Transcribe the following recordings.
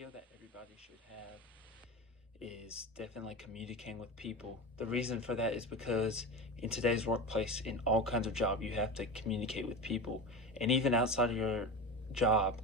skill that everybody should have is definitely communicating with people. The reason for that is because in today's workplace, in all kinds of job, you have to communicate with people, and even outside of your job,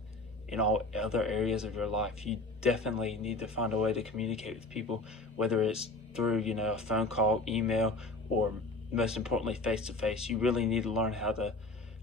in all other areas of your life, you definitely need to find a way to communicate with people, whether it's through you know a phone call, email, or most importantly face to face. You really need to learn how to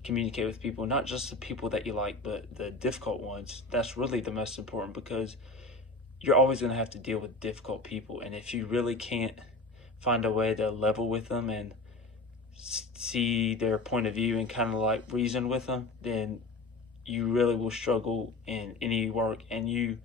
communicate with people, not just the people that you like, but the difficult ones. That's really the most important because you're always going to have to deal with difficult people. And if you really can't find a way to level with them and see their point of view and kind of like reason with them, then you really will struggle in any work and you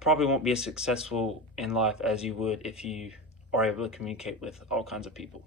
probably won't be as successful in life as you would if you are able to communicate with all kinds of people.